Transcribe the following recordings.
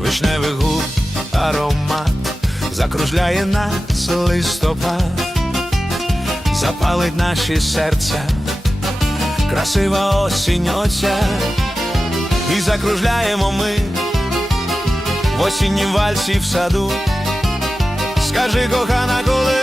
вишневих губ аромат, закружляє нас листопад, запалить наші серця, красива осінь оця, і закружляємо ми в осіннім вальсі в саду. Скажи, кохана, коли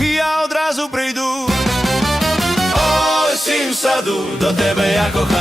я одразу прийду. Осінь в саду, до тебе я кохана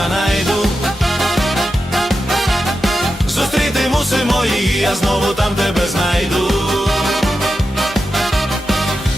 мусимо я знову там тебе знайду.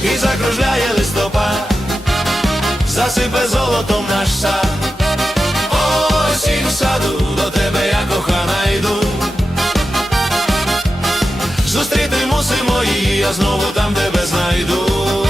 І закружляє листопад, засипе золотом наш сад. Осінь в саду, до тебе я кохана йду. Зустріти мусимо її, я знову там тебе знайду.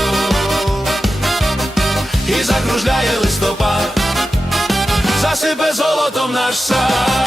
І закружляє листопад, засипе золотом наш сад.